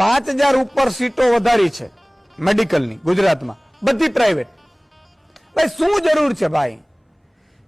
પાંચ હજાર ઉપર સીટો વધારી છે મેડિકલની ગુજરાતમાં. બધી પ્રાઇવેટ ભાઈ, શું જરૂર છે ભાઈ?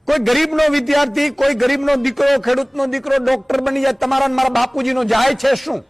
કોઈ ગરીબનો વિદ્યાર્થી, કોઈ ગરીબનો દીકરો, ખેડૂતનો દીકરો ડોક્ટર બની જાય, તમારા મારા બાપુજીનો જાય છે શું?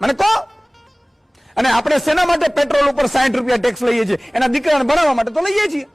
મને કહો. અને આપણે શેના માટે પેટ્રોલ ઉપર સાઠ રૂપિયા ટેક્સ લઈએ છીએ? એના દીકરાને ભણાવવા માટે તો લઈએ છીએ.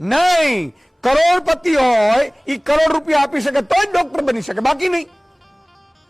નહીં. કરોડપતિ હોય એ કરોડ રૂપિયા આપી શકે તો જ ડોક્ટર બની શકે. બાકી નહીં.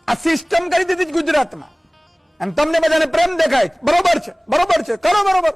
આ સિસ્ટમ કરી દીધી ગુજરાતમાં. અને તમને બધાને પ્રેમ દેખાય. બરોબર છે બરોબર છે. કરો બરોબર.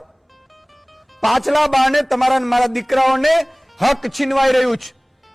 પાછલા બાને તમારા મારા દીકરાઓને હક છીનવાઈ રહ્યું છે.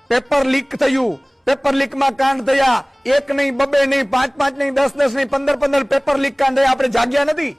પેપર લીક થયું. પેપર લીકમાં કાંડ થયા. એક નહીં, બબે નહીં, પાંચ પાંચ નહીં, દસ દસ નહીં, પંદર પંદર પેપર લીક કાંડ થયા. આપણે જાગ્યા નથી.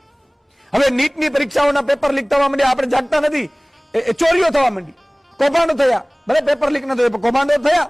હવે નીટની પરીક્ષાઓના પેપર લીક થવા માંડ્યા. આપણે જાગતા નથી. એ- ચોરીઓ થવા માંડી. કૌભાંડો થયા. ભલે પેપર લીક ન થયું કૌભાંડો થયા.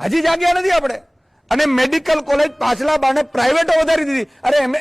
હજી જાગ્યા નથી આપણે. અને મેડિકલ કોલેજ પાછલા બાને પ્રાઇવેટો વધારી દીધી. અરે